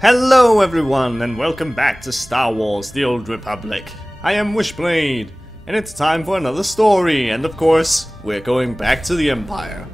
Hello everyone and welcome back to Star Wars The Old Republic. I am Wishblade, and it's time for another story, and of course, we're going back to the Empire.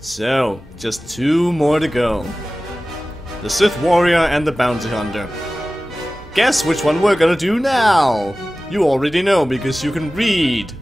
So, just two more to go. The Sith Warrior and the Bounty Hunter. Guess which one we're gonna do now! You already know because you can read.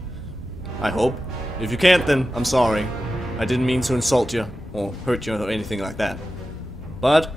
I hope. If you can't then, I'm sorry. I didn't mean to insult you, or hurt you or anything like that. But,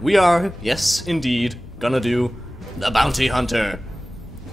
we are, yes indeed, gonna do the Bounty Hunter.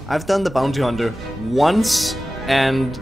I've done the Bounty Hunter once, and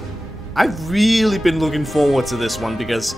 I've really been looking forward to this one because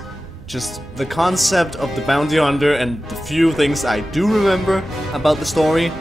just the concept of the Bounty Hunter and the few things I do remember about the story,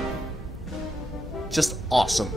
just awesome.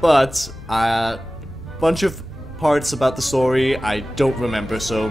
But a bunch of parts about the story I don't remember, so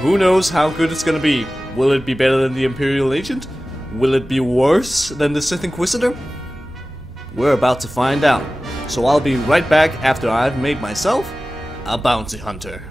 who knows how good it's gonna be. Will it be better than the Imperial Agent? Will it be worse than the Sith Inquisitor? We're about to find out. So I'll be right back after I've made myself a bounty hunter.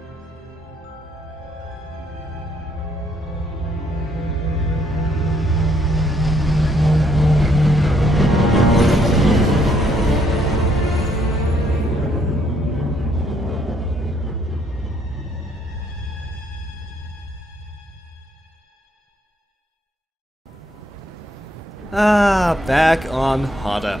Back on Hutta.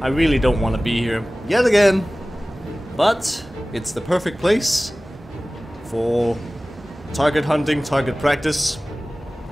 I really don't want to be here yet again, but it's the perfect place for target hunting, target practice,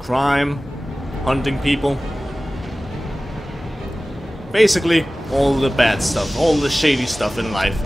crime, hunting people. Basically, all the bad stuff, all the shady stuff in life.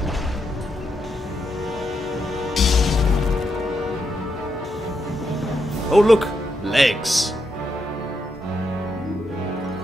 Oh look, legs.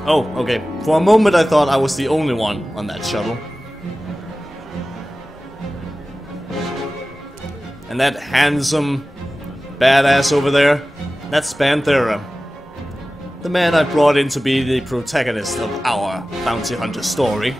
Oh, okay. For a moment I thought I was the only one on that shuttle. And that handsome badass over there, that's Banthera. The man I brought in to be the protagonist of our bounty hunter story.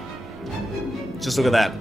Just look at that.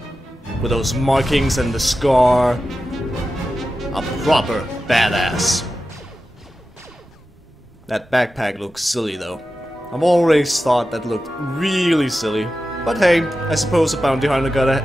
With those markings and the scar. A proper badass. That backpack looks silly though. I've always thought that looked really silly. But hey, I suppose a bounty hunter gotta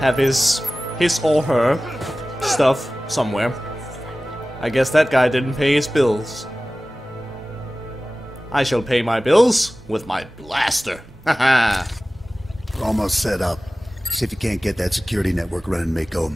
have his, his or her stuff somewhere. I guess that guy didn't pay his bills. I shall pay my bills with my blaster. Haha. Almost set up. See if you can't get that security network running, Mako.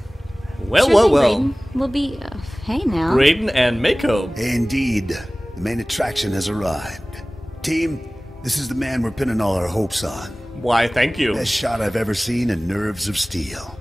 Well, Sure well, well. Raiden. We'll be. Uh, hey now. Raiden and Mako. Indeed, the main attraction has arrived. Team, this is the man we're pinning all our hopes on. Why, thank you. Best shot I've ever seen in Nerves of Steel.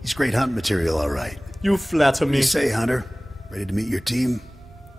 He's great hunt material, all right. You flatter What do me. you say, Hunter? Ready to meet your team?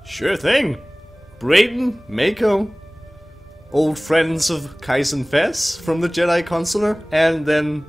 Sure thing. Braden, Mako, old friends of Kaizen Fess from the Jedi Consular, and then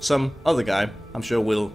some other guy. I'm sure we'll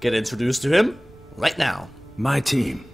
get introduced to him right now. My team.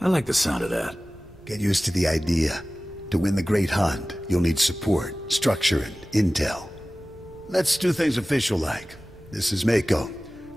I like the sound of that. Get used to the idea. To win the Great Hunt, you'll need support, structure, and intel. Let's do things official like. This is Mako,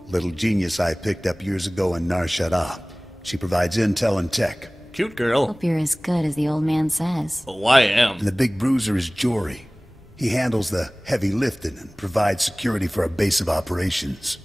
little genius I picked up years ago in Nar Shaddaa. She provides intel and tech. Cute girl. Hope you're as good as the old man says. Oh, I am. And the big bruiser is Jory. He handles the heavy lifting and provides security for our base of operations.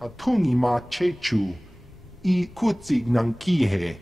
Atungi ma chechu. I kutzig nang kihe.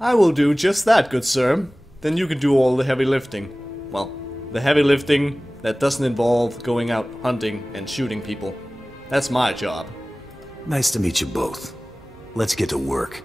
I will do just that, good sir. Then you can do all the heavy lifting. Well, the heavy lifting that doesn't involve going out hunting and shooting people. That's my job. Nice to meet you both. Let's get to work.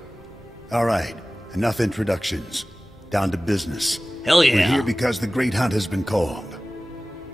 All right, enough introductions. Down to business. Hell yeah. We're here because the Great Hunt has been called.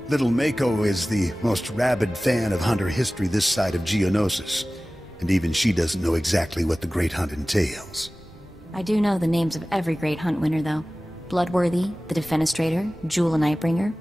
Little Mako is the most rabid fan of hunter history this side of Geonosis, and even she doesn't know exactly what the Great Hunt entails. I do know the names of every great hunt winner, though. Bloodworthy, the Defenestrator, Jewel and Nightbringer.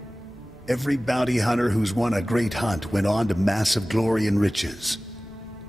Every bounty hunter who's won a great hunt went on to massive glory and riches.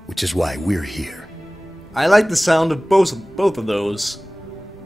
Which is why we're here. I like the sound of both both of those.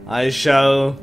I shall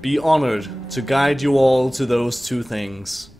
be honored to guide you all to those two things.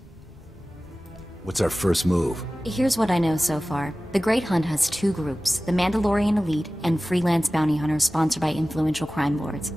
What's our first move? Here's what I know so far. The Great Hunt has two groups, the Mandalorian Elite and freelance bounty hunters sponsored by influential crime lords.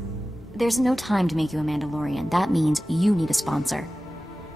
There's no time to make you a Mandalorian. That means you need a sponsor.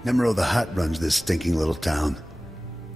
Nemro the Hutt runs this stinking little town.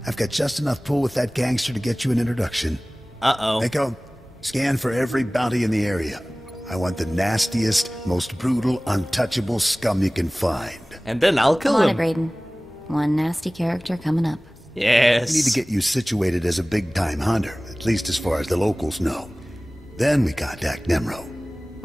I've got just enough pull with that gangster to get you an introduction. Uh-oh. Mako, scan for every bounty in the area. I want the nastiest, most brutal, untouchable scum you can find. And then I'll kill Come on, him. it, Braden. One nasty character coming up. Yes. We need to get you situated as a big-time hunter, at least as far as the locals know. Then we contact Nemro.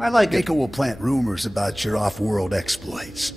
I like it. Mako will plant rumors about your off-world exploits.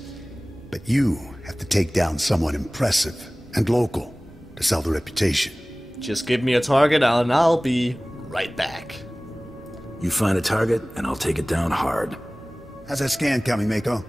But you have to take down someone impressive and local to sell the reputation. Just give me a target and I'll be right back. You find a target, and I'll take it down hard. How's that scan coming, Mako?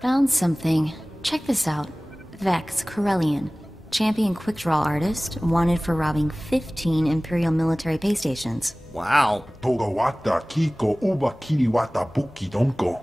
Found something. Check this out. Vex Corellian, champion quick draw artist, wanted for robbing 15 Imperial military pay stations. Wow. Togawata kiko uba kiriwata buki donko.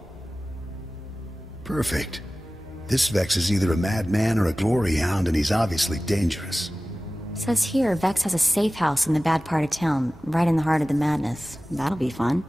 Perfect. This Vex is either a madman or a glory hound, and he's obviously dangerous. Says here Vex has a safe house in the bad part of town, right in the heart of the madness. That'll be fun.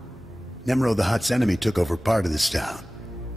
Nemro the Hutt's enemy took over part of this town.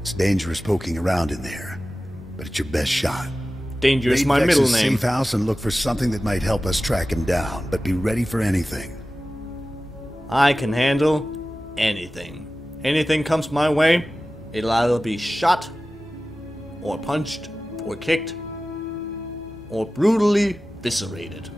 It's dangerous poking around in there, but it's your best shot. Dangerous Raid my Vex's middle name. safe house and look for something that might help us track him down, but be ready for anything. I can handle anything. Anything comes my way, it'll either be shot, or punched, or kicked, or brutally viscerated.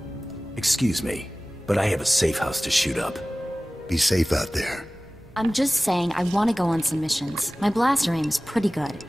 Excuse me, but I have a safe house to shoot up. Be safe out there. I'm just saying I want to go on some missions. My blaster aim is pretty good.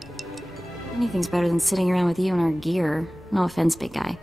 Anything's better than sitting around with you in our gear. No offense, big guy.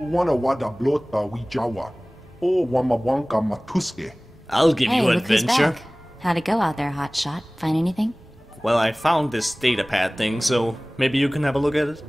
Wana wada blota wijawa. O wamawanka matuske. I'll give Hey, you look who's adventure. back. How'd it go out there, hotshot? Find anything? Well, I found this data pad thing, so maybe you can have a look at it.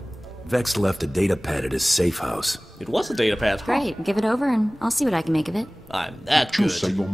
Vex left a data pad at his safe house. It was a data pad. huh? Great, give it over and I'll see what I can make of it. I'm that Chusa good.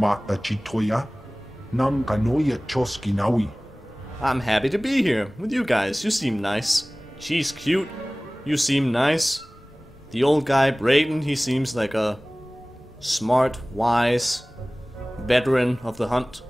I'm happy to be here with you guys. You seem nice. She's cute. You seem nice. The old guy, Braden, he seems like a smart, wise veteran of the hunt.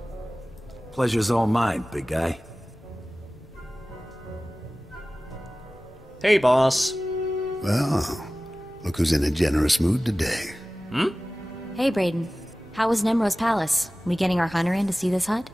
Pleasure's all mine, big guy. Hey, boss. Well, look who's in a generous mood today. Hmm? Hey, Braden. How was Nemro's palace? We getting our hunter in to see this Hutt?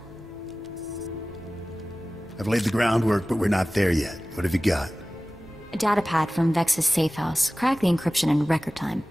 I've laid the groundwork, but we're not there yet. What have you got? A data pad from Vex's safe house. Crack the encryption in record time.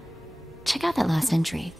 Check out that last entry.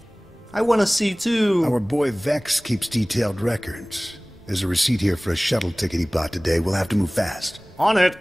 I want to see too. Our boy Vex keeps detailed records. There's a receipt here for a shuttle ticket he bought today. We'll have to move fast. On it.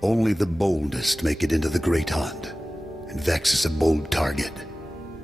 Only the boldest make it into the Great Hunt. And Vex is a bold target.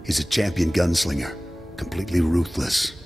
He's a champion gunslinger, completely ruthless.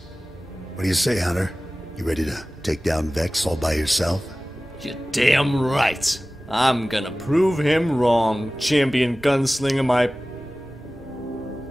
What do you say, Hunter? You ready to take down Vex all by yourself? You're damn right. I'm gonna prove him wrong, champion gunslinger my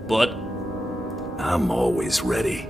butt. I'm always ready.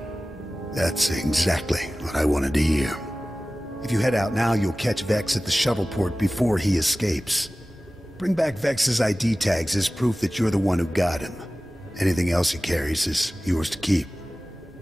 That's exactly what I wanted to hear. If you head out now, you'll catch Vex at the shuttleport before he escapes. Bring back Vex's ID tags as proof that you're the one who got him. Anything else he carries is yours to keep.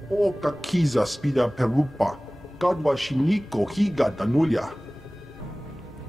O kakiza spida perupa. Gadwa shiniko higa danulia.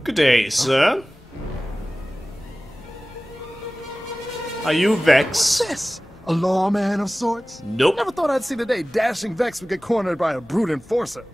Good day, sir. Are you Vex? What's this? A lawman of sorts? Nope. Never thought I'd see the day dashing Vex would get cornered by a brute enforcer.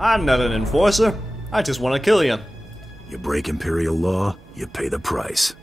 I'm not an enforcer. I just want to kill you. You break Imperial law, you pay the price.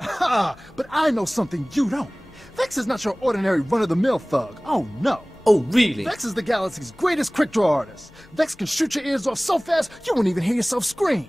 Ah, but I know something you don't. Vex is not your ordinary run-of-the-mill thug. Oh no. Oh, really? Vex is the galaxy's greatest quick draw artist. Vex can shoot your ears off so fast you won't even hear yourself scream.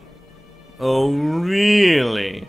Oh, really?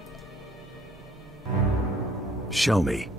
Show me.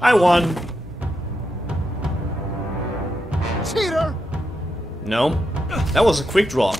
I won. Cheater! No, that was a quick draw.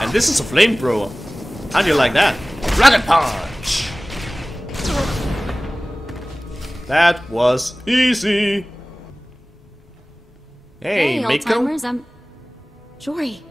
And this is a flamethrower. How do you like that? Rocket punch! That was easy. Hey, Hey, Mako. old-timers, I'm... Jory.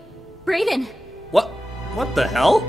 Braden. What? What the hell?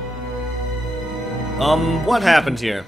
Um, what happened here?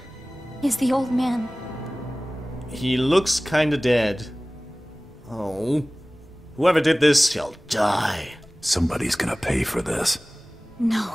Is the old man... He looks kinda dead. Oh. Whoever did this shall die. Somebody's gonna pay for this. No.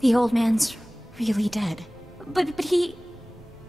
The old man's really dead. But, but he...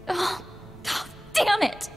Oh, oh damn it!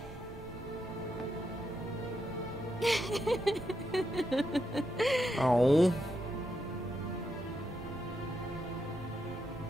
Oh.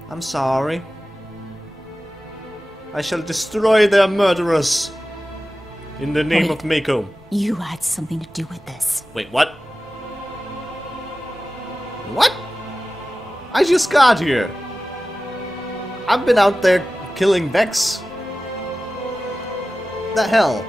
I'm sorry. I shall destroy their murderers. In the name Wait. of Mako. You had something to do with this. Wait, what? What? I just got here. I've been out there killing Vex. The hell?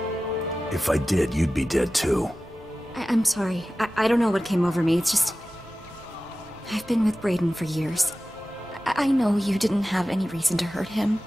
If I did, you'd be dead too. I- I'm sorry. I-, I don't know what came over me. It's just. I've been with Braden for years. I-, I know you didn't have any reason to hurt him.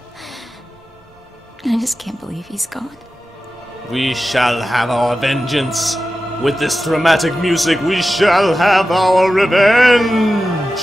And I just can't believe he's gone. We shall have our vengeance. With this dramatic music, we shall have our revenge.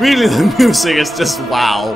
Really, the music is just wow.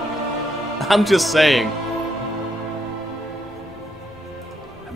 I'm just saying.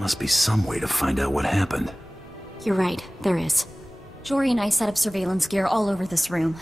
Must be some way to find out what happened. You're right, there is. Jory and I set up surveillance gear all over this room.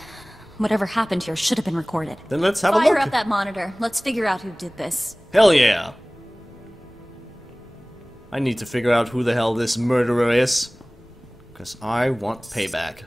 Whatever happened here should have been recorded. Then let's have a look. Fire up that monitor. Let's figure out who did this. Hell yeah. I need to figure out who the hell this murderer is. Because I want payback.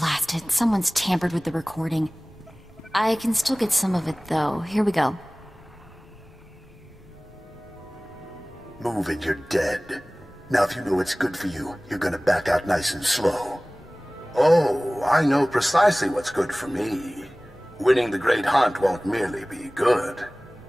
Blasted, someone's tampered with the recording. I can still get some of it though. Here we go. Move and you're dead. Now if you know what's good for you, you're gonna back out nice and slow. Oh, I know precisely what's good for me. Winning the Great Hunt won't merely be good,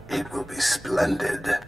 it will be splendid.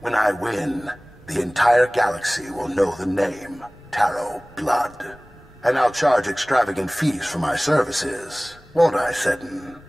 When I win, the entire galaxy will know the name Tarro Blood. And I'll charge extravagant fees for my services, won't I, Seddon?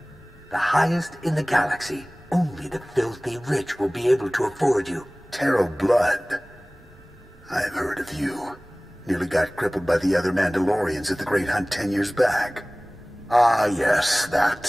The highest in the galaxy. Only the filthy rich will be able to afford you. Tarro Blood. I've heard of you. Nearly got crippled by the other Mandalorians at the Great Hunt ten years back. Ah, yes, that.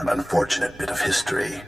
An unfortunate bit of history.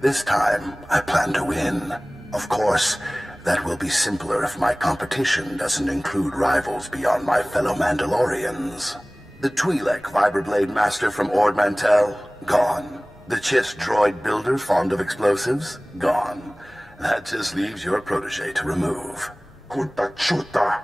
This time, I plan to win. Of course, that will be simpler if my competition doesn't include rivals beyond my fellow Mandalorians. The Twi'lek Vibroblade Master from Ord Mantell, gone. The Chiss droid builder fond of explosives, gone. That just leaves your protege to remove. Kuta chuta.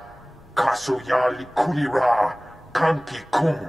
Kasuyali kulira. Kanki kum.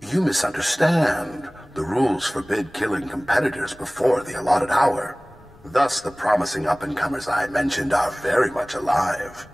You misunderstand. The rules forbid killing competitors before the allotted hour. Thus, the promising up-and-comers I mentioned are very much alive.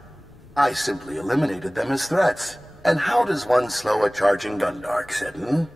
I simply eliminated them as threats. And how does one slow a charging Gundark, Seddon?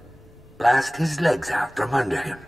Blast his legs out from under him.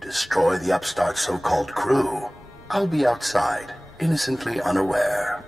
Destroy the upstart's so-called crew. I'll be outside, innocently unaware.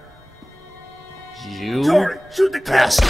You Sorry, shoot the bastard.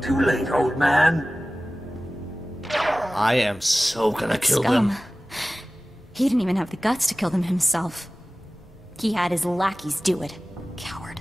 Too late, old man. I am so gonna kill Scum. them. He didn't even have the guts to kill them himself. He had his lackeys do it. Coward.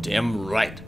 Damn right.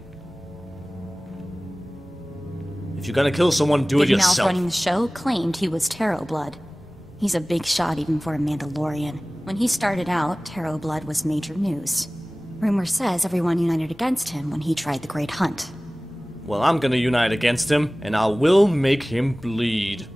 If you're gonna kill someone, do it Big Mouth yourself. running the show claimed he was Tarro Blood. He's a big shot even for a Mandalorian. When he started out, Tarro Blood was major news. Rumor says everyone united against him when he tried the Great Hunt. Well, I'm gonna unite against him, and I will make him bleed.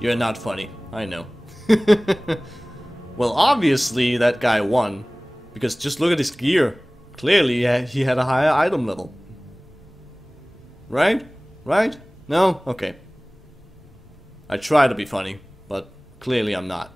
You're not funny, I know. well, obviously that guy won, because just look at his gear. Clearly, he had a higher item level. Right? Right? No? Okay. I try to be funny, but clearly I'm not.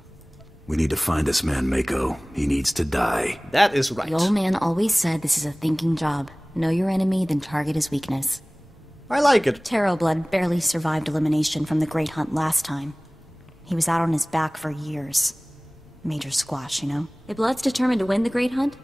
We need to find this man, Mako. He needs to die. That is right. The old man always said this is a thinking job. Know your enemy, then target his weakness. I like it. Tarro Blood barely survived elimination from the Great Hunt last time. He was out on his back for years. Major squash, you know? If Blood's determined to win the Great Hunt,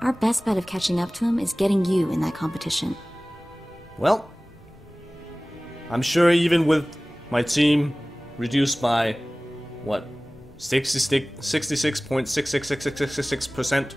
our best bet of catching up to him is getting you in that competition. Well, I'm sure even with my team reduced by, what, 66.666666%,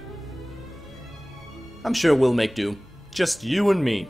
I'm sure we'll make do. Just you and me.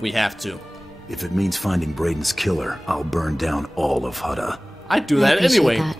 We have to. If it means finding Braden's killer, I'll burn down all of Hutta. I'd do I that appreciate anyway. That.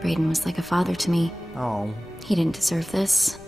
Braden was like a father to me. Oh. He didn't deserve this.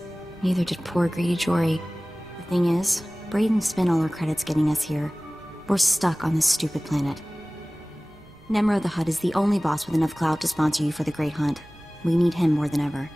Neither did poor greedy Jory. The thing is, Braden spent all her credits getting us here. We're stuck on this stupid planet. Nemro the Hutt is the only boss with enough clout to sponsor you for the Great Hunt. We need him more than ever.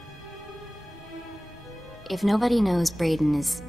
If nobody knows Braden is...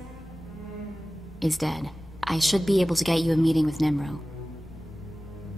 is dead, I should be able to get you a meeting with Nemro.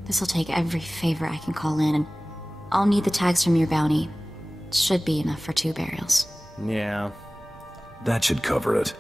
This'll take every favor I can call in, and I'll need the tags from your bounty. Should be enough for two burials. Yeah. That should cover it.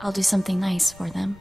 I'll do something nice for them.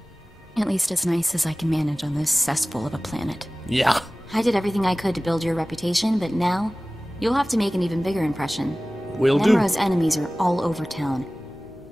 At least as nice as I can manage on this cesspool of a planet. Yeah. I did everything I could to build your reputation, but now you'll have to make an even bigger impression. Will do. Nemro's enemies are all over town.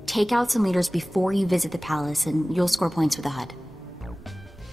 Take out some leaders before you visit the palace, and you'll score points with the Hutt.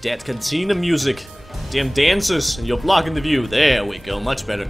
That cantina music. Damn dancers, and you're blocking the view. There we go, much better.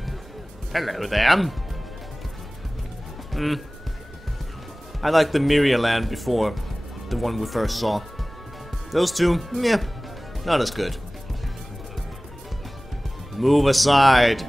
Hello there. Hmm. I liked the Mirialan before, the one we first saw. Those two, yeah, not as good. Move aside.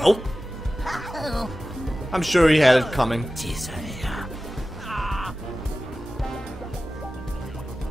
Oh! I'm sure he had it coming.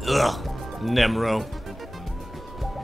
Ugh, Nemro.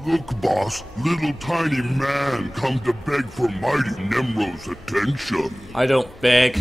Look, boss, little tiny man come to beg for mighty Nemro's attention. I don't beg.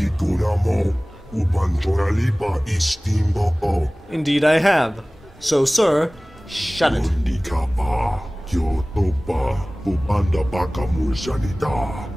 Ikuramo, ubanjoraliba istimbo, Indeed, I have. So, sir, shut it. undikaba, kyotoba, ubanda baka mursanida.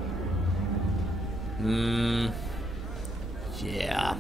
Hmm. Yeah.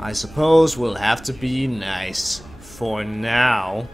I suppose we'll have to be nice. For now.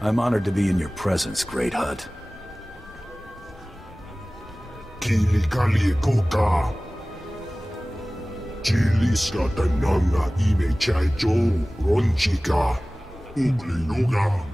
I'm honored to be in your presence, Great Hutt. Kili kali koka. Chiliska tananga ime chaijo, ronchika, ugliluga.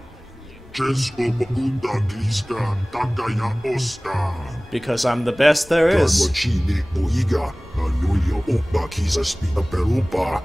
Chesko magunda gliska, takaya osta. Because I'm the best there is. Kanwa chile boiga, anuyo opa kisa spina perupa.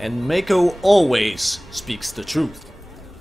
And Mako always speaks the truth.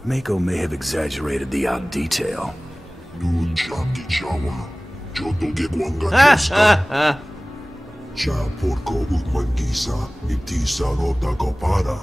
Mako may have exaggerated the odd detail. Nun chaki chawa, choto ke kwanga Ah, cheska. ah, ah. Cha porko utman kisa, itisa rota kopara.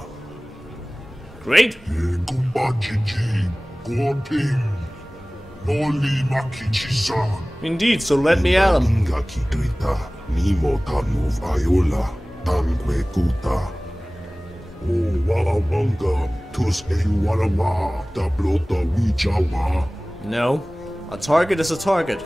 Great. Gumba Gigi, Guoping, Noli Makichisa, Indeed, so let me at him. Inga Kitrita, Nimo Tanu Viola, Tanque Kuta. O Wala Wanga, Tus E Walawa, Tablota Wijawa. No. A target is a target.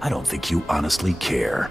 I don't think you honestly care.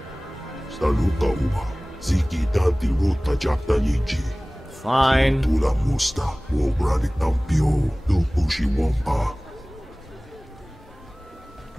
Saluta Uba, Ziki Tanti Ruta Jakta Niji. Fine. Tula Musta, Wobrani Tampio, Lupushi Wampa.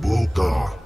Boka,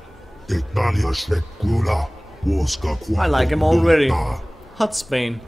Tectalia Shrekula, Woska I like him already. Hot Spain.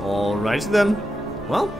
Alrighty then. Well,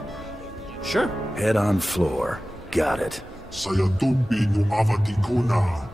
sure. Head on floor. Got it. Sayatumbi no Avatikuna.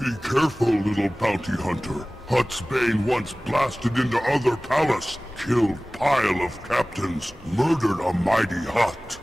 Be careful, little bounty hunter. Huttsbane once blasted into other palace, killed pile of captains, murdered a mighty Hutt.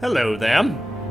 Hello there.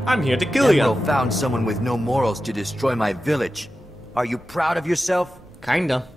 I'm here to kill you. Emerald found someone with no morals to destroy my village. Are you proud of yourself? Kinda.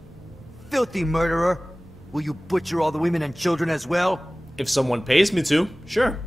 Filthy murderer! Will you butcher all the women and children as well? If someone pays me to, sure.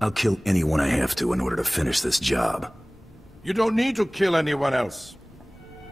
I'll kill anyone I have to in order to finish this job. You don't need to kill anyone else.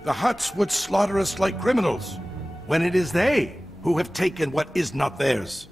The Hutts would slaughter us like criminals, when it is they who have taken what is not theirs.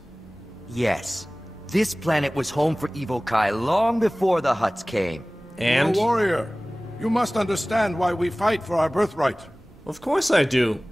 Yes. This planet was home for Evocii long before the Hutts came. And? You're a warrior. You must understand why we fight for our birthright. Of course I do.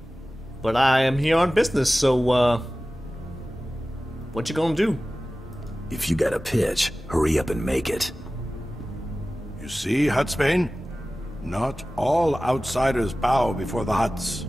But I am here on business, so, uh... What you gonna do? If you got a pitch, hurry up and make it. You see, Huttsbane? Not all outsiders bow before the Hutts.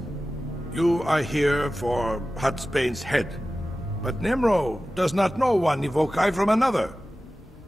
You are here for Huttsbane's head. But Nemro does not know one Evocii from another.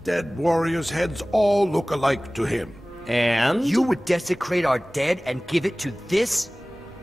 Dead warriors' heads all look alike to him. And? You would desecrate our dead and give it to this?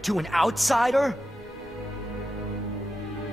To an outsider?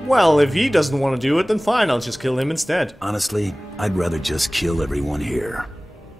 Well, if he doesn't want to do it, then fine, I'll just kill him instead. Honestly, I'd rather just kill everyone here.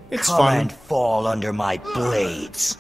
It's Come fun. and fall under my blades.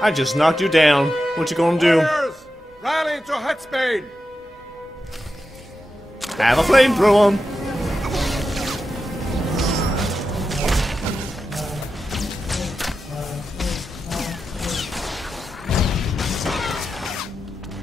I just knocked you down. What you gonna do? Warriors, rally to Huttsbane! Have a flamethrower.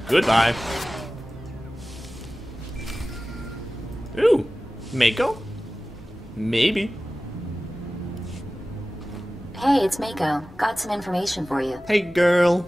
Goodbye. Mako? Maybe. Hey, it's Mako. Got some information for you. Hey, girl.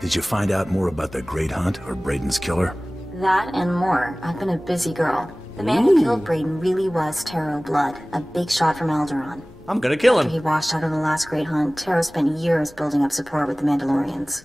Did you find out more about the Great Hunt or Braden's killer? That and more. I've been a busy girl. The man who killed Braden really was Tarro Blood, a big shot from Alderaan. I'm gonna kill him. After he washed out of the last Great Hunt, Tarro spent years building up support with the Mandalorians.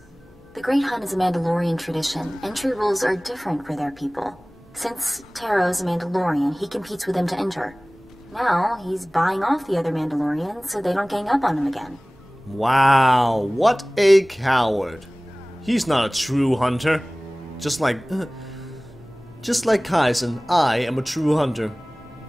The Great Hunt is a Mandalorian tradition. Entry rules are different for their people. Since Tarro's a Mandalorian, he competes with them to enter. Now, he's buying off the other Mandalorians so they don't gang up on him again. Wow, what a coward. He's not a true hunter. Just like... just like Kaizen, I am a true hunter.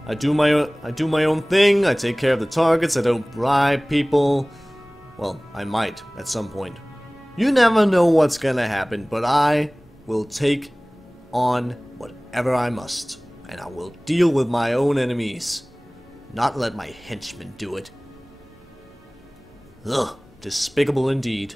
I do my own, I do my own thing, I take care of the targets, I don't bribe people. Well, I might, at some point. You never know what's gonna happen, but I will take on whatever I must. And I will deal with my own enemies. Not let my henchmen do it. Ugh, despicable indeed.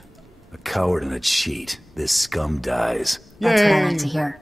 A coward and a cheat. This scum dies. That's what I like to hear.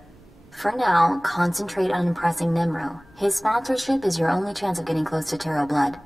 For now, concentrate on impressing Nemro. His sponsorship is your only chance of getting close to Tarro Blood.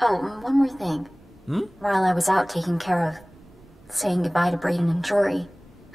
Oh, and one more thing. Hmm? While I was out taking care of saying goodbye to Braden and Jory,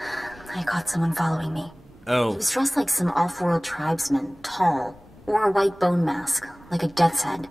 I caught someone following me. He Oh, was dressed like some off-world tribesman, tall, wore a white bone mask, like a death's head.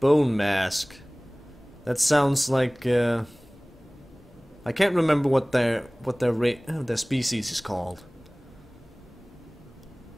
bone mask. That sounds like uh I can't remember what their what their ra- oh, their species is called.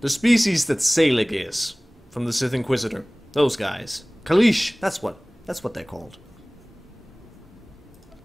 The species that Xalek is from the Sith Inquisitor. Those guys. Kaleesh, that's what that's what they're called.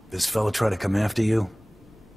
This fella try to come after you?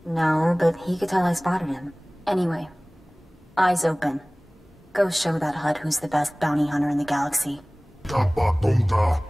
No, but he could tell I spotted him. Anyway, eyes open. Go show that Hutt who's the best bounty hunter in the galaxy. Kapatonta.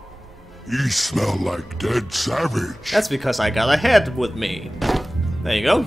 He smell like dead savage. That's because I got a head with me. There you go.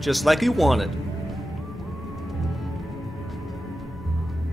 Just like you wanted.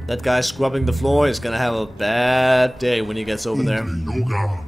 That guy scrubbing the floor is gonna have a bad day when he gets over there. Yoga.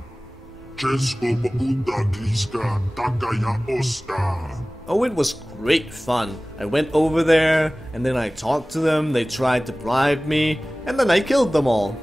Chesko Bauta Griska Takaya Osta. Oh, it was great fun. I went over there, and then I talked to them, they tried to bribe me, and then I killed them all.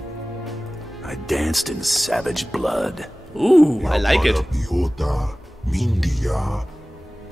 I danced in savage blood. Ooh, I like it. Mindia.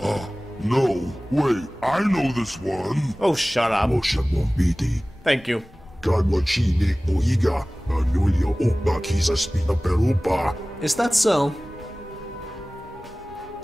Ah, no. Wait, I know this one. Oh, shut up. Thank you. Gadwachine Oiga. Anulia Opa Kisa Spina Perupa. Is that so?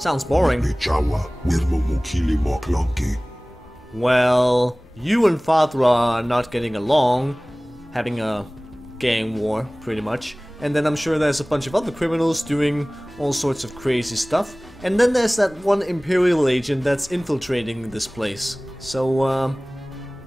Sounds boring. Lechawa. Wirmo Mukili Moklonki. Well, you and Fa'athra are not getting along. having a gang war, pretty much. And then I'm sure there's a bunch of other criminals doing all sorts of crazy stuff. And then there's that one Imperial agent that's infiltrating this place. So, uh,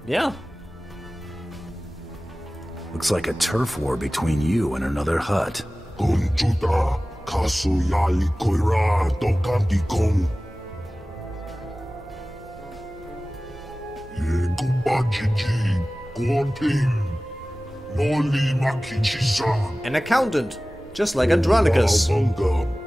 yeah. Looks like a turf war between you and another Hutt. Kunjuta kasuyali koira tokanti kong. Yegubajiji konting. Noli makichisa. An accountant, just like Andronikos.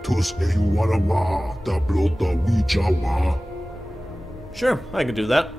Tus ehuarawa tablota wijawa. Sure, I could do that.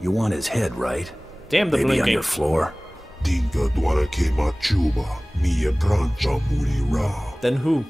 You want his head, right? Damn the Maybe on blinking. your floor? Dinga dwara kema chuba. Mia brancha murira. Then who?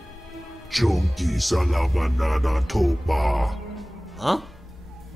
Jonki salamanana toba. Huh?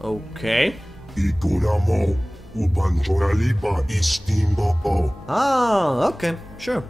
Okay. Iguramo. Ubanjoraliba istimbo. Ah, okay, sure.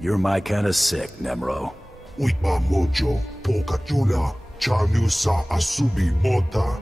You're my kind of sick, Nemro. Uitma mojo. Pokachula. Chanusa asubi mota.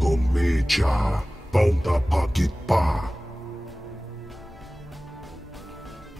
Gomecha. Bonda pakit pa.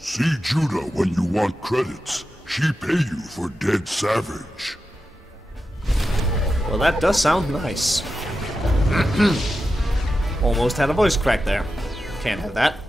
See Judah when you want credits. She pay you for dead savage. Well, that does sound nice. Almost had a voice crack there. Can't have that.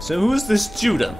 So who is this Judah?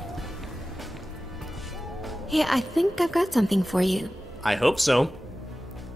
Hey, I think I've got something for you. I hope so.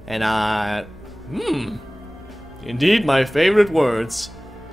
And I... Hmm. Indeed, my favorite words.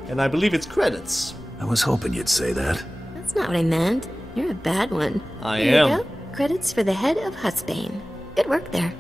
And I believe it's credits. I was hoping you'd say that. That's not what I meant. You're a bad one. I Here am. You go. Credits for the head of Huttsbane. Good work there.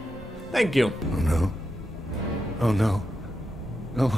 Thank you. Oh no. Oh no. No.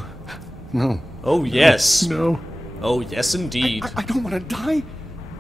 No. Oh, yes. No. Oh, yes, indeed. I, I don't want to die.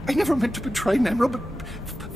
I never meant to betray Nemro, but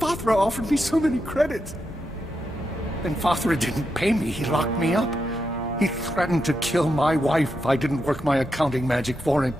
Fa'athra offered me so many credits. Then Fa'athra didn't pay me. He locked me up. He threatened to kill my wife if I didn't work my accounting magic for him.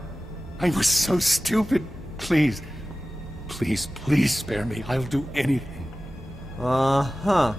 I was so stupid. Please, please, please spare me. I'll do anything. Uh-huh.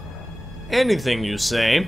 Anything you say.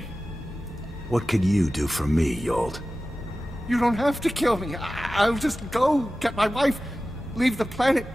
What can you do for me, Yold? You don't have to kill me. I- I'll just go get my wife, leave the planet.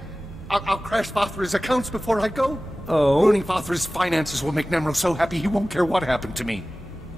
I'll, I'll crash Fa'athra's accounts before I go. Oh? Ruining Fa'athra's finances will make Nemro so happy he won't care what happened to me.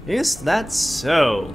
Is that so?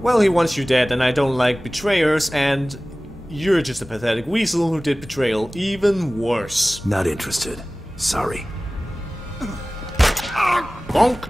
Well, he wants you dead, and I don't like betrayers, and you're just a pathetic weasel who did betrayal even worse. Not interested. Sorry. Bonk!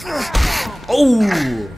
Oh!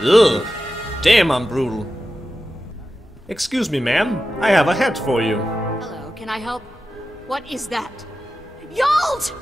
Ugh. Damn, I'm brutal. Excuse me, ma'am. I have a hat for you. Hello, can I help? What is that? Yolt!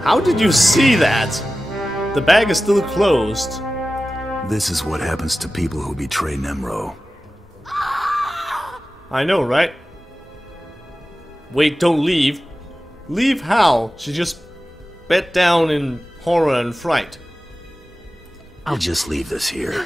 How did you see that? The bag is still closed. This is what happens to people who betray Nemro. I know, right? Wait, don't leave. Leave how? She just bent down in horror and fright. I'll just leave this here.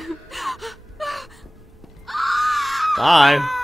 Bye.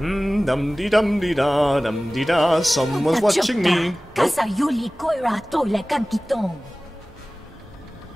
Hmm, dum dee dum dee da, dum dee da, someone's watching me. Casa Yuli Koira Tole Kankitong.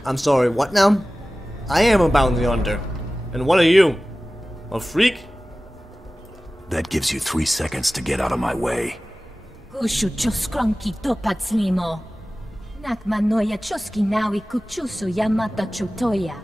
I'm sorry, what now? I am a bounty hunter. And what are you? A freak? That gives you three seconds to get out of my way. Kushu Choskranki Topatslimo. Nakmanoya Choski Nawi Kuchusu Yamata Chutoya.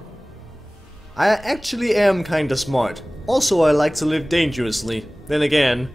I actually am kinda smart. Also, I like to live dangerously. Then again,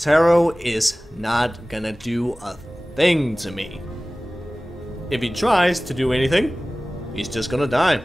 Tarro is not gonna do a thing to me. If he tries to do anything, he's just gonna die.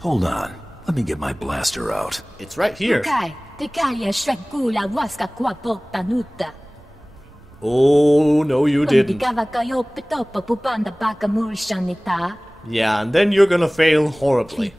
Hold on. Let me get my blaster out. It's right here. Kai, Tekalia Shrekula Waska Kwapo Tanuta. Oh, no, you didn't. Kambigava kayo pitopa pupanda baka murshanita. Yeah, and then you're gonna fail horribly.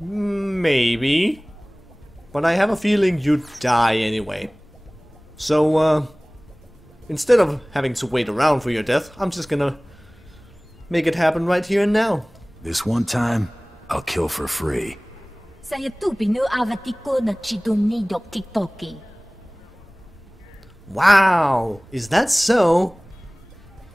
Maybe. But I have a feeling you'd die anyway. So, uh, instead of having to wait around for your death, I'm just gonna make it happen right here and now. This one time, I'll kill for free. Saya tupi nu avatiko na chiduni dok tiktoki. Wow, is that so?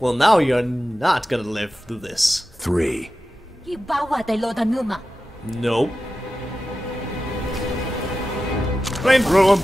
Well, now you're not gonna live through this. Three. Ibawa tay loda numa. Nope. Flamethrower.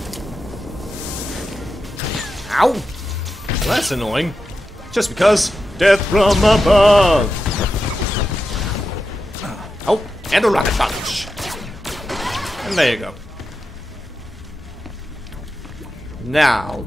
Ow! Well, that's annoying. Just because death from above. Oh, and a rocket punch. And there you go. Now,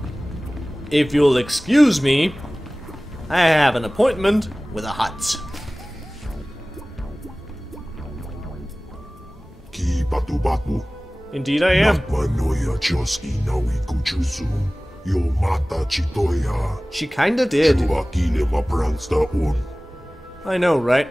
if you'll excuse me, I have an appointment with a Hutt. Batu batu. Indeed I am. Manoia choski nawi kuchuzu. Yo mata chitoya. She kinda did. Chuakile maprangsta un. I know, right?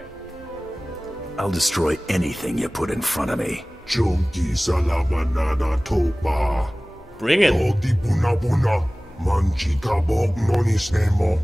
I'll destroy anything you put in front of me. Chonki salamanana topa. Bring it. Odi buna buna. Manchi kabok nonis nemo.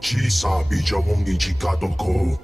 Chisa bija wongi chikatoko.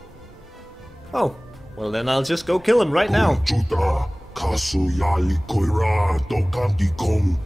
Oh, well then I'll just go kill him right now. Chuta. Kasu yali koira tokanti kong.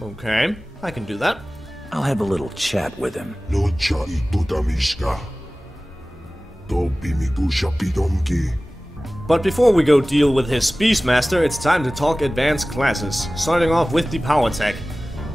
Okay, I can do that. I'll have a little chat with him. Nocha itutamishka. Topi mikusha pidomki. But before we go deal with his Beastmaster, it's time to talk advanced classes, starting off with the power tech.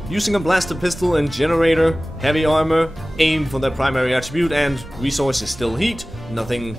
Using a blaster pistol and generator, heavy armor, aim for their primary attribute, and resource is still heat, nothing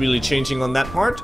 really changing on that part.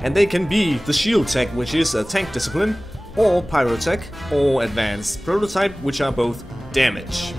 And they can be the shield tech, which is a tank discipline, or pyrotech, or advanced prototype, which are both damage.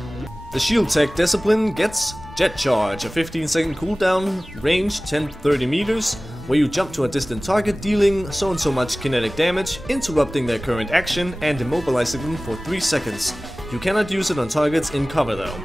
The shield tech discipline gets jet charge, a 15 second cooldown, range 10 30 meters, where you jump to a distant target dealing so and so much kinetic damage, interrupting their current action and immobilizing them for 3 seconds. You cannot use it on targets in cover though.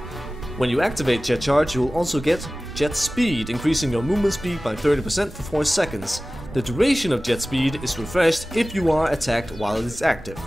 When you activate Jet Charge, you will also get Jet Speed, increasing your movement speed by 30% for 4 seconds. The duration of Jet Speed is refreshed if you are attacked while it is active.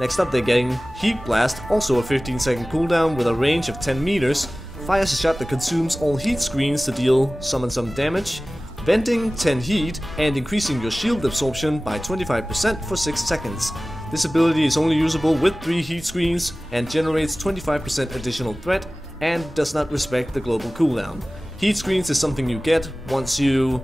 Next up they're getting Heat Blast, also a 15 second cooldown with a range of 10 meters, fires a shot that consumes all heat screens to deal some and some damage, venting 10 heat and increasing your shield absorption by 25% for 6 seconds. This ability is only usable with 3 heat screens and generates 25% additional threat and does not respect the global cooldown. Heat screens is something you get once you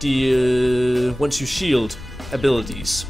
the uh, once you shield abilities.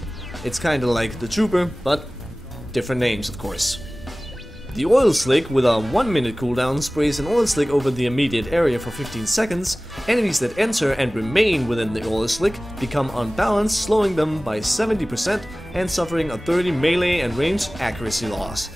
It's kinda like the Trooper, but different names of course. The Oil Slick with a 1 minute cooldown sprays an oil slick over the immediate area for 15 seconds. Enemies that enter and remain within the oil slick become unbalanced, slowing them by 70% and suffering a 30 melee and range accuracy loss.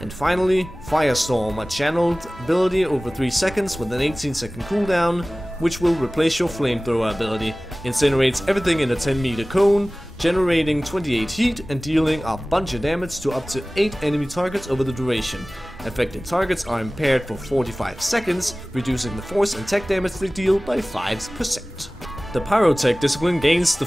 And finally, Firestorm, a channeled ability over 3 seconds with an 18 second cooldown, which will replace your flamethrower ability. Incinerates everything in a 10 meter cone, generating 28 heat and dealing a bunch of damage to up to 8 enemy targets over the duration. Affected targets are impaired for 45 seconds, reducing the force and tech damage they deal by 5%. The Pyrotech discipline gains the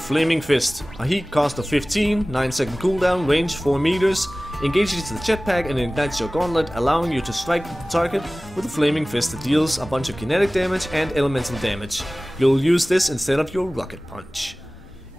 Flaming Fist, a heat cost of 15, 9 second cooldown, range 4 meters, engages to the jetpack and ignites your gauntlet, allowing you to strike the target with a Flaming Fist that deals a bunch of kinetic damage and elemental damage. You'll use this instead of your Rocket Punch.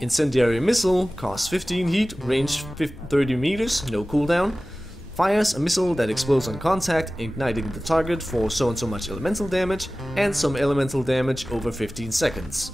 Incendiary Missile costs 15 heat, range 30 meters, no cooldown. Fires a missile that explodes on contact, igniting the target for so and so much elemental damage and some elemental damage over 15 seconds.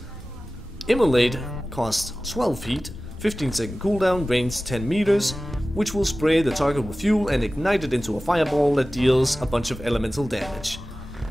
Immolate costs 12 heat, 15 second cooldown, range 10 meters, which will spray the target with fuel and ignite it into a fireball that deals a bunch of elemental damage.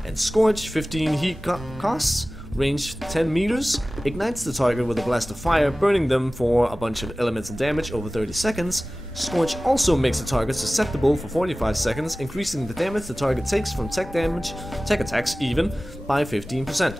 And Scorch, 15 heat co costs, range 10 meters, ignites the target with a blast of fire, burning them for a bunch of elemental damage over 30 seconds. Scorch also makes the target susceptible for 45 seconds, increasing the damage the target takes from tech damage, tech attacks even, by 15%.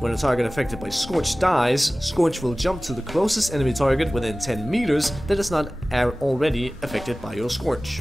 When a target affected by Scorch dies, Scorch will jump to the closest enemy target within 10 meters that is not already affected by your Scorch.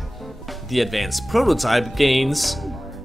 The advanced prototype gains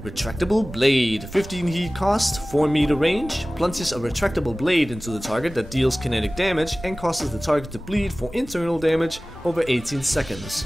Retractable Blade, 15 heat cost, 4 meter range, plunges a retractable blade into the target that deals kinetic damage and causes the target to bleed for internal damage over 18 seconds.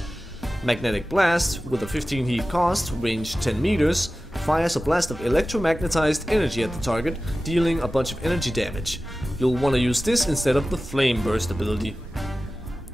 Magnetic Blast, with a 15 heat cost, range 10 meters, fires a blast of electromagnetized energy at the target, dealing a bunch of energy damage. You'll want to use this instead of the Flame Burst ability.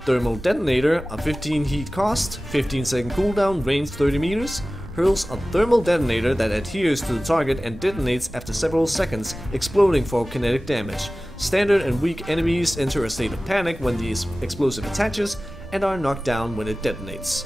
Thermal Detonator, a 15 heat cost, 15 second cooldown, range 30 meters, hurls a thermal detonator that adheres to the target and detonates after several seconds, exploding for kinetic damage. Standard and weak enemies enter a state of panic when the explosive attaches and are knocked down when it detonates.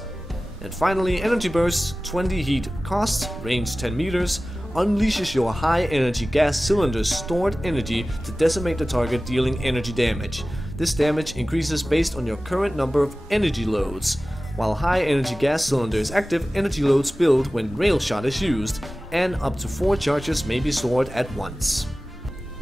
And finally, Energy Burst, 20 heat cost, range 10 meters, unleashes your high energy gas cylinder's stored energy to decimate the target dealing energy damage. This damage increases based on your current number of energy loads. While high energy gas cylinder is active, energy loads build when rail shot is used, and up to 4 charges may be stored at once.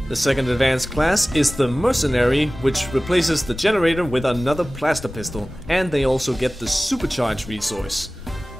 The second advanced class is the Mercenary, which replaces the generator with another blaster pistol, and they also get the Supercharge resource.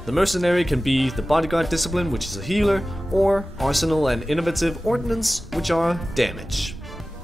The Mercenary can be the Bodyguard Discipline, which is a healer, or Arsenal and Innovative Ordnance, which are damage.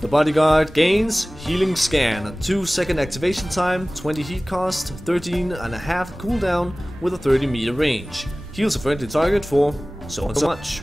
The Bodyguard gains Healing Scan, 2 second activation time, 20 heat cost, 13 and a half cooldown with a 30 meter range. Heals a friendly target for so and so much.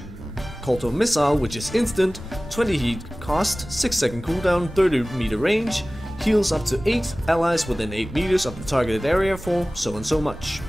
Kolto Missile, which is instant, 20 heat cost, 6 second cooldown, 30 meter range, heals up to 8 allies within 8 meters of the targeted area for so and so much.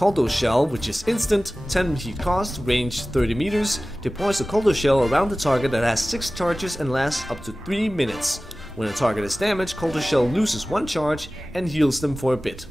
Kolto Shell, which is instant, 10 heat cost, range 30 meters, deploys a Kolto Shell around the target that has 6 charges and lasts up to 3 minutes. When a target is damaged, Kolto Shell loses 1 charge and heals them for a bit.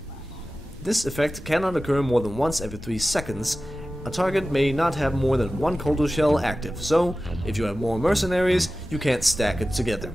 This effect cannot occur more than once every 3 seconds, a target may not have more than one Kolto shell active, so if you have more mercenaries, you can't stack it together.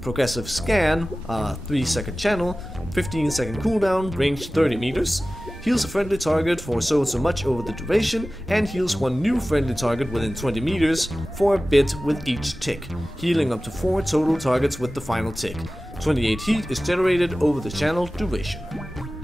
Progressive Scan, a 3 second channel, 15 second cooldown, range 30 meters, heals a friendly target for so and so much over the duration, and heals one new friendly target within 20 meters for a bit with each tick, healing up to 4 total targets with the final tick. 28 heat is generated over the channel duration.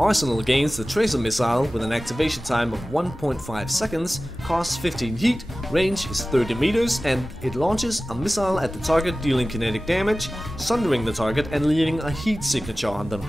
Arsenal gains the Tracer missile with an activation time of 1.5 seconds, costs 15 heat, range is 30 meters, and it launches a missile at the target dealing kinetic damage, sundering the target and leaving a heat signature on them.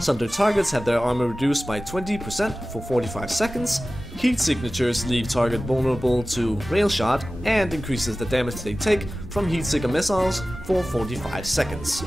Sundered targets have their armor reduced by 20% for 45 seconds, heat signatures leave target vulnerable to rail shot, and increases the damage they take from heat seeker missiles for 45 seconds.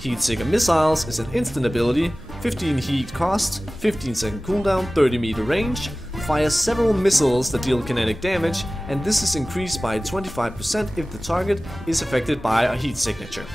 Heat Seeker Missiles is an instant ability, 15 heat cost, 15 second cooldown, 30 meter range, fires several missiles that deal kinetic damage, and this is increased by 25% if the target is affected by a heat signature.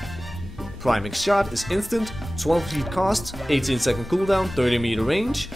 Priming Shot is instant, 12 heat cost, 18 second cooldown, 30 meter range,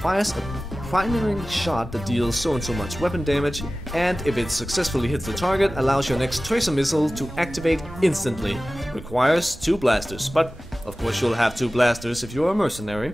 fires a priming shot that deals so and so much weapon damage, and if it successfully hits the target, allows your next tracer missile to activate instantly. Requires two blasters, but of course you'll have two blasters if you're a mercenary.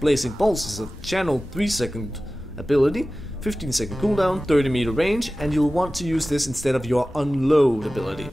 Blazing Bolts is a channel 3 second ability, 15 second cooldown, 30 meter range, and you'll want to use this instead of your unload ability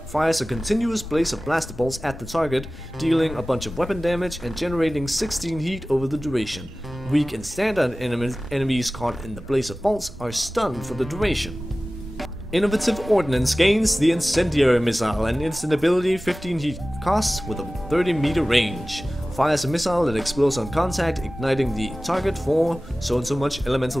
fires a continuous blaze of blaster bolts at the target, dealing a bunch of weapon damage and generating 16 heat over the duration. Weak and standard enemies, caught in the blaze of bolts are stunned for the duration. Innovative Ordnance gains the Incendiary Missile, an instant ability 15 heat cost with a 30 meter range. Fires a missile that explodes on contact, igniting the target for so and so much elemental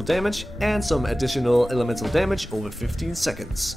damage and some additional elemental damage over 15 seconds.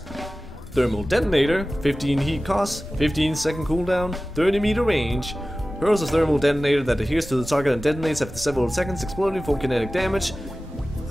Thermal Detonator, 15 heat cost, 15 second cooldown, 30 meter range. Hurls a thermal detonator that adheres to the target and detonates after several seconds, exploding for kinetic damage.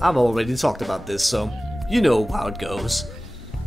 I've already talked about this, so you know how it goes.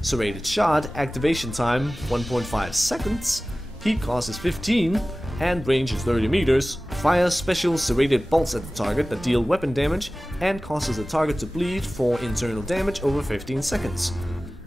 Serrated Shot, activation time 1.5 seconds, heat cost is 15, hand range is 30 meters, fires special serrated bolts at the target that deal weapon damage, and causes the target to bleed for internal damage over 15 seconds.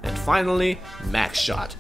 And finally, Max Shot.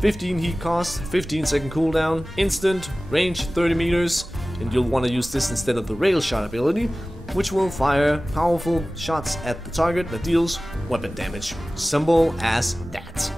15 heat cost, 15 second cooldown, instant, range 30 meters, and you'll want to use this instead of the rail shot ability, which will fire powerful shots at the target that deals weapon damage. Simple as that.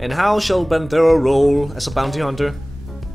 And how shall Banthero roll as a bounty hunter?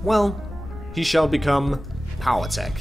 Well, he shall become Power Tech.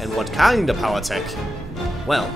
And what kind of Power Tech? Well,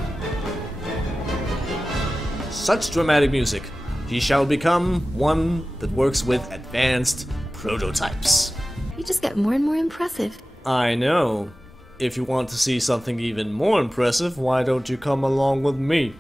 such dramatic music he shall become one that works with advanced prototypes. You just get more and more impressive. I know. If you want to see something even more impressive, why don't you come along with me?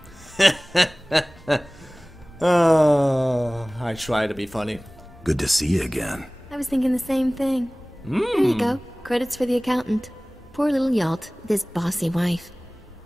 oh, I try to be funny. Good to see you again. I was thinking the same thing. Mm. There you go. Credits for the accountant. Poor little Yalt, with his bossy wife.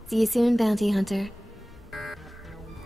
See you soon, bounty hunter.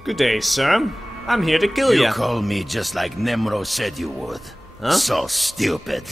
Good day, sir. I'm here to kill You You call me just like Nemro said you would. Huh? So stupid.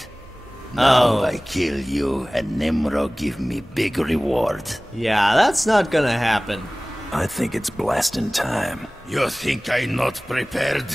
Now Oh. I kill you, and Nemro give me big reward. Yeah, that's not gonna happen. I think it's blasting time. You think I'm not prepared?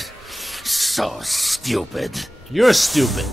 So stupid. You're stupid.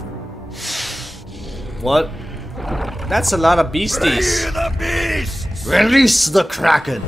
What? That's a lot of beasties. the beast! Release the Kraken!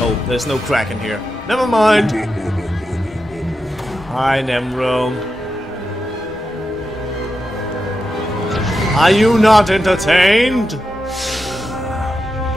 Oh, there's no Kraken here. Never mind. Hi, Nemro. Are you not entertained?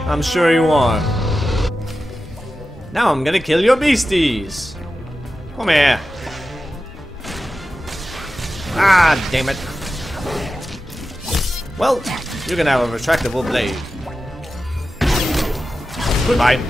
I'm sure you are. Now I'm gonna kill your beasties. Come here. Ah, damn it. Well, you can have a retractable blade. Goodbye.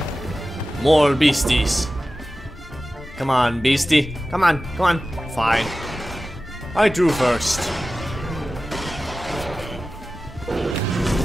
More beasties. Come on, beastie. Come on, come on. Fine. I drew first.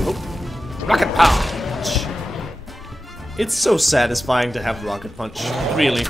Oh. Rocket punch! It's so satisfying to have rocket punch, really.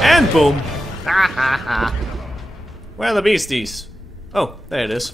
And boom! Ha ha ha! Where are the beasties? Oh, there it is.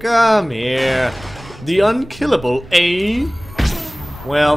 Come here. The unkillable, eh? Well,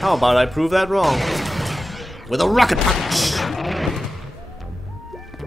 how about I prove that wrong? With a rocket punch!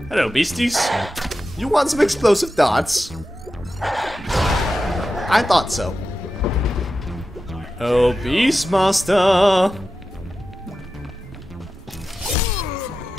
Hello, beasties. You want some explosive darts? I thought so. Oh, Beastmaster!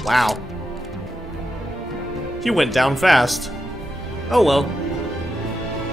Wow. He went down fast. Oh well.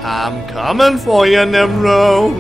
I'm coming for you, Nemro!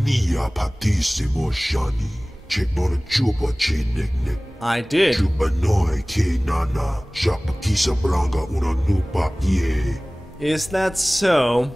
Nia patissimo shani. Chekmona chupa che nek nek. I did. Chupa noi ke nana. Shapa kisa branga una nupa ye. Is that so?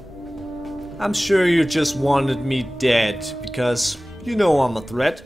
I'm sure you just wanted me dead, because you know I'm a threat.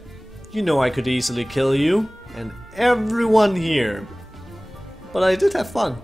You know I could easily kill you, and everyone here. But I did have fun.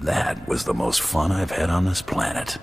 That was the most fun I've had on this planet.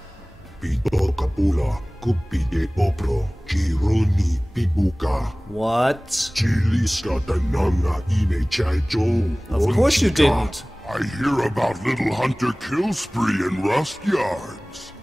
Pito kapula. Kupi de opro. Chironi pibuka. What? Chiliska tananga ime chai jo. Of course you didn't. I hear about Little Hunter kill spree in rust yards.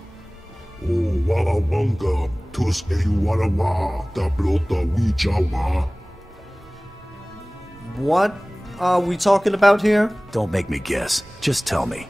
Oh, wala wanga. Tus e. Tablota wijawa. What are we talking about here? Don't make me guess. Just tell me.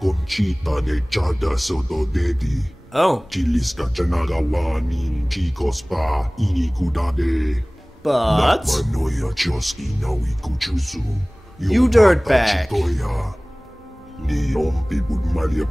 Conchita ne chada soto dedi. Oh. Chiliska chanaga wanin chicos pa ini kudade. But... Manoya choski nawi. You dirtbag. Chitoya. Ni ompi budmalia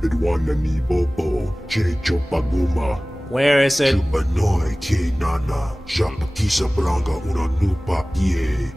ni bobo. Checho paguma. Where is it? Chubanoi ke nana. Shapa kisa branga una ye.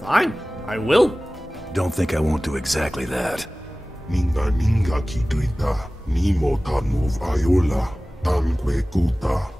Fine, I will. Don't think I won't do exactly that. Ninga ninga kituita. Ayola. Tanque kuta.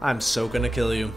I'm so gonna kill you.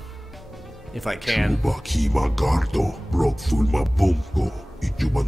If I can. Chuba gardo. Broke through my bunko. Ijuba.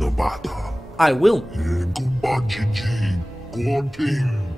I will. Kumba jiji. Gorting.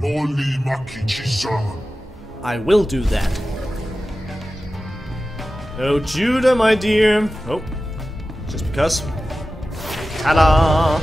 Noli makichisa. I will do that. Oh, Judah, my dear. Oh, just because. Ta-da!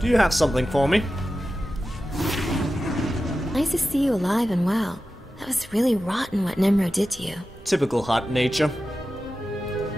Do you have something for me? Nice to see you alive and well. That was really rotten what Nemro did to you. Typical Hutt nature.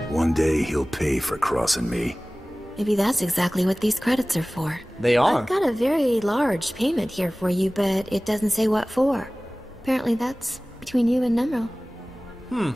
One day he'll pay for crossing me. Maybe that's exactly what these credits are for. They are. I've got a very large payment here for you, but it doesn't say what for. Apparently that's between you and Nemro. Hmm.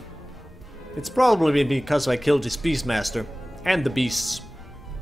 It's probably because I killed his Beastmaster. And the beasts.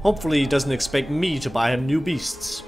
Hopefully he doesn't expect me to buy him new beasts.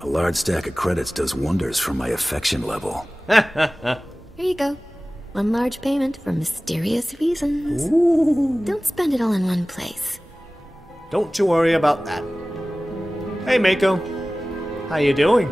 A large stack of credits does wonders for my affection level. Here you go. One large payment for mysterious reasons. Ooh. Don't spend it all in one place. Don't you worry about that. Hey, Mako. How you doing?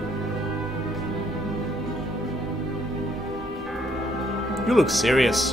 You look serious.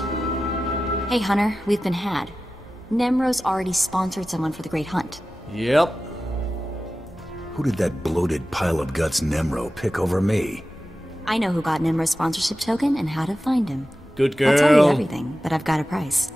Hey, Hunter, we've been had. Nemro's already sponsored someone for the Great Hunt. Yep. Who did that bloated pile of guts Nemro pick over me? I know who got Nemro's sponsorship token and how to find him. Good girl. I'll tell you everything, but I've got a price.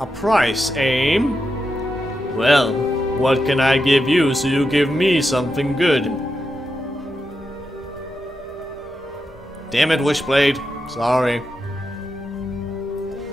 A price, aim? Well, what can I give you so you give me something good? Damn it, Wishblade. Sorry.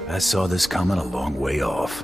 I saw this coming a long way off.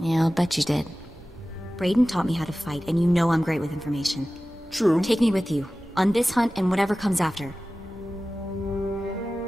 Yeah, I'll bet you did. Braden taught me how to fight, and you know I'm great with information. True. Take me with you, on this hunt and whatever comes after.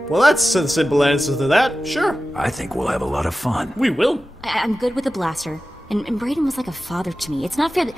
Well, that's a simple answer to that. Sure. I think we'll have a lot of fun. We will. I- I'm good with a blaster, and, and Braden was like a father to me. It's not fair that...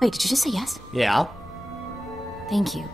Wait, did you just say yes? Yeah. Thank you.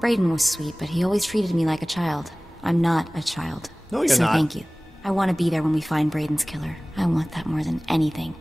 Braden was sweet, but he always treated me like a child. I'm not a child. No, you're so not. thank you. I want to be there when we find Braden's killer. I want that more than anything.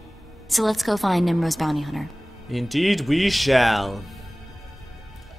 So let's go find Nemro's bounty hunter. Indeed, we shall.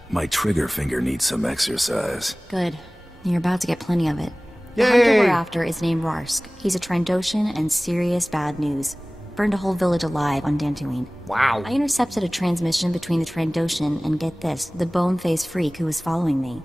My trigger finger needs some exercise. Good. You're about to get plenty of it. The hunter we're after is named Rarsk. He's a Trandoshan and serious bad news. Burned a whole village alive on Dantooine. Wow. I intercepted a transmission between the Trandoshan and get this, the bone-faced freak who was following me.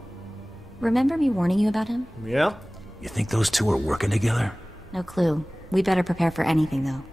Remember me warning you about him? Yeah. You think those two are working together? No clue. We better prepare for anything, though.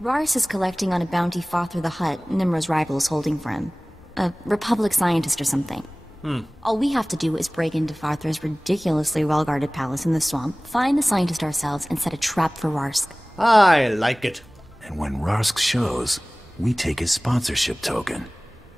Rarsk is collecting on a bounty Fa'athra the Hutt Nemro's rival is holding for him. A Republic scientist or something. Hmm. All we have to do is break into Fa'athra's ridiculously well-guarded palace in the swamp, find the scientist ourselves, and set a trap for Rarsk. I like it. And when Rarsk shows, we take his sponsorship token.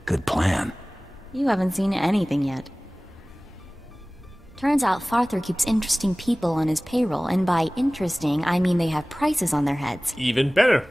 Good plan. You haven't seen anything yet. Turns out Fa'athra keeps interesting people on his payroll, and by interesting, I mean they have prices on their heads. Even better.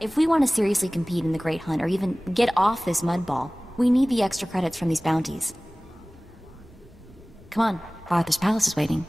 If we want to seriously compete in the Great Hunt, or even get off this mud ball, we need the extra credits from these bounties. Come on, Fa'athra's palace is waiting.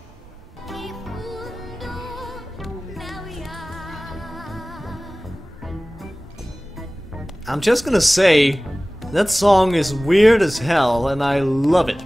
I'm just gonna say, that song is weird as hell, and I love it.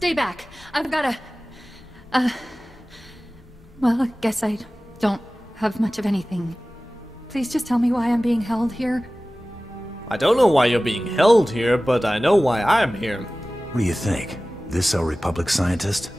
Stay back. I've got a. Uh. Well, I guess I don't have much of anything. Please just tell me why I'm being held here. I don't know why you're being held here, but I know why I'm here. What do you think? This our Republic scientist?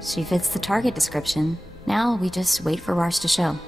She fits the target description. Now we just wait for Rarsk to show.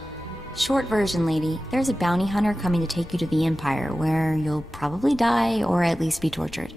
Short version, lady, there's a bounty hunter coming to take you to the Empire, where you'll probably die or at least be tortured.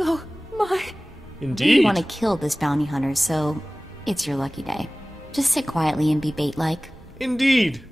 Oh, my. Indeed. We want to kill this bounty hunter, so it's your lucky day. Just sit quietly and be bait-like. Indeed.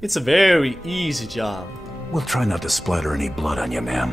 It's a very easy job. We'll try not to splatter any blood on you, ma'am.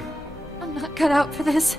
I'm not cut out for this.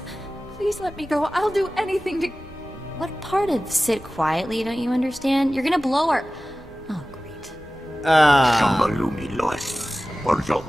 Please let me go. I'll do anything to. What part of sit quietly don't you understand? You're gonna blow her. Ah. Shamalumi lois, Borjo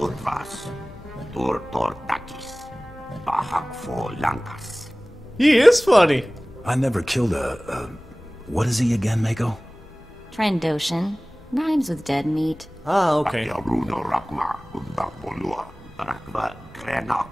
He is funny. I never killed a, a. What is he again, Mako? Trandoshan. Rhymes with dead meat. Ah, okay. Runo Rakma, Undapolua, Rakva Krenok,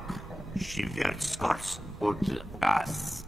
Shivir Skors, Udgas.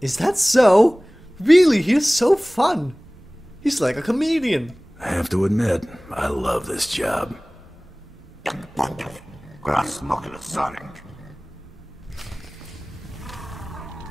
Is that so? Really, he is so fun. He's like a comedian. I have to admit, I love this job.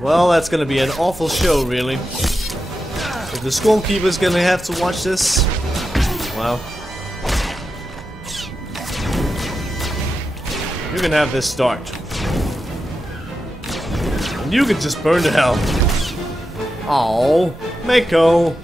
Well, that's gonna be an awful show, really. If the Skullkeeper's gonna have to watch this, well. You can have this start. And you can just burn to hell. Oh, Mako.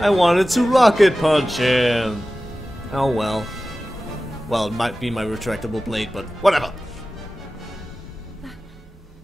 I wanted to rocket punch him. Oh well. Well, it might be my retractable blade, but whatever.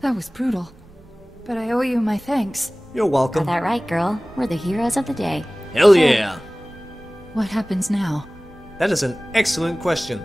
That was brutal. But I owe you my thanks. You're welcome. Got that right, girl. We're the heroes of the day. Hell yeah. What happens now? That is an excellent question.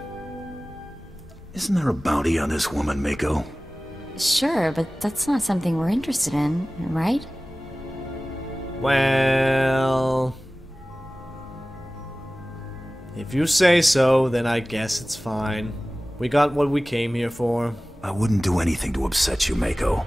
Isn't there a bounty on this woman, Mako? Sure, but that's not something we're interested in, right? Well... If you say so, then I guess it's fine. We got what we came here for. I wouldn't do anything to upset you, Mako.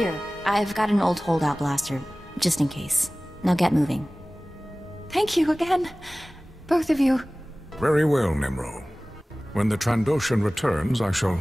Here, I've got an old holdout blaster, just in case. Now get moving. Thank you again. Both of you. Very well, Nemro. When the Trandoshan returns, I shall...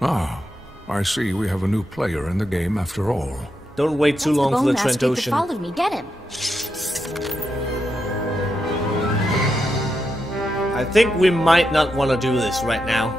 Ah, I see we have a new player in the game after all. Don't wait too That's long the for the bone master that Trandoshan. followed me. Get him. I think we might not want to do this right now.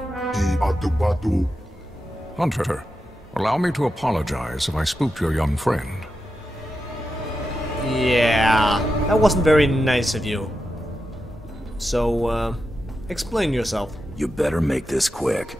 Hunter, allow me to apologize if I spooked your young friend. Yeah, that wasn't very nice of you. So, uh, explain yourself. You better make this quick.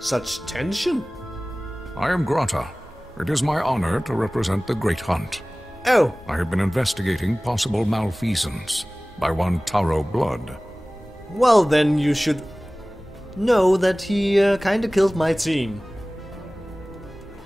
Such tension? I am Grata. It is my honor to represent the Great Hunt. Oh. I have been investigating possible malfeasance by one Tarro Blood. Well, then you should know that he uh, kinda killed my team.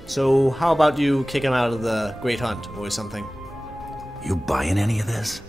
So, how about you kick him out of the Great Hunt or something? You buying any of this?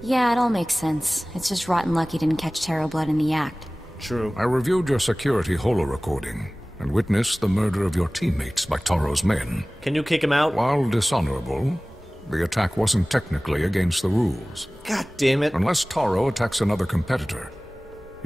Yeah, it all makes sense. It's just rotten luck he didn't catch Tarro Blood in the act. True. I reviewed your security holo recording and witnessed the murder of your teammates by Tarro's men. Can you kick him out? While dishonorable, the attack wasn't technically against the rules. God damn it. Unless Tarro attacks another competitor,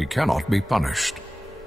he cannot be punished.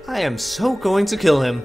I am so going to kill him.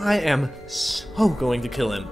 I am so going to kill him.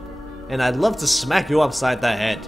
And I'd love to smack you upside the head.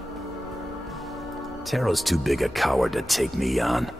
Tarro's too big a coward to take me on.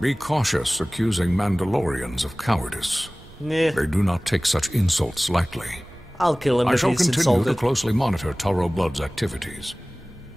Be cautious accusing Mandalorians of cowardice. Nah. They do not take such insults lightly. I'll kill him I if shall continue insulted. to closely monitor Tarro Blood's activities.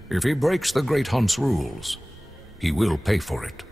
If he breaks the Great Hunt's rules, he will pay for it.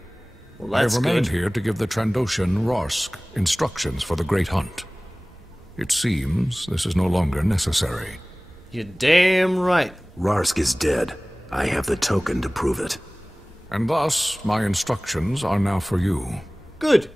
Well, I have remained good. here to give the Trandoshan Rarsk instructions for the Great Hunt. It seems this is no longer necessary. You're damn right. Rarsk is dead. I have the token to prove it. And thus, my instructions are now for you. Good.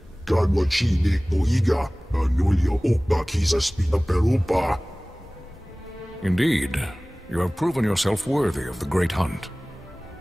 Indeed, you have proven yourself worthy of the Great Hunt.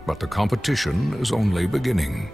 But the competition is only beginning.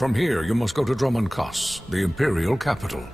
From here, you must go to Dromund Kaas, the Imperial capital.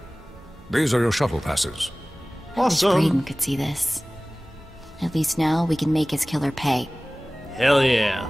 These are your shuttle passes. I wish Braden could see this. At least now we can make his killer pay. Hell yeah.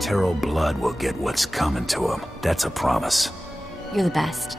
Tarro Blood will get what's coming to him. That's a promise. You're the best.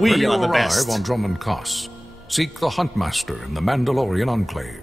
We when you are the arrive best. on Dromund Kaas, seek the Huntmaster in the Mandalorian Enclave.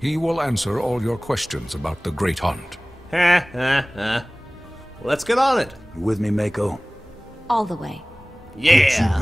He will answer all your questions about the Great Hunt. Ha ha ha. Let's get on it. You with me, Mako? All the way. Yeah.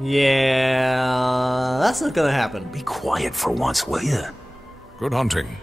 Yeah, that's not gonna happen. Be quiet for once, will you? Good hunting.